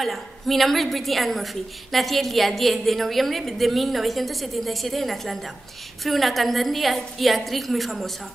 Hola, mi nombre es Britney Ann Murphy. Nací el día 10 de noviembre de 1977 en Atlanta. Fui una cantante y actriz muy famosa.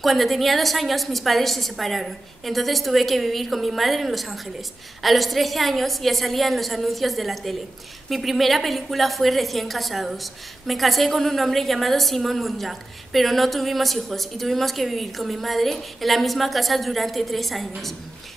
Cuando tenía dos años, mis padres se separaron, entonces tuve que vivir con mi madre en Los Ángeles. A los 13 años ya salía en los anuncios de la tele. Mi primera película fue Recién casados. Me casé con un hombre llamado Simon Munjak, pero no tuvimos hijos y tuvimos que vivir con mi madre en la misma casa durante tres años.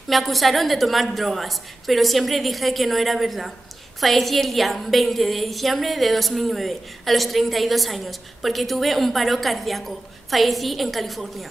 Me acusaron de tomar drogas, pero siempre dije que no era verdad. Fallecí el día 20 de diciembre de 2009, a los 32 años, porque tuve un paro cardíaco. Fallecí en California.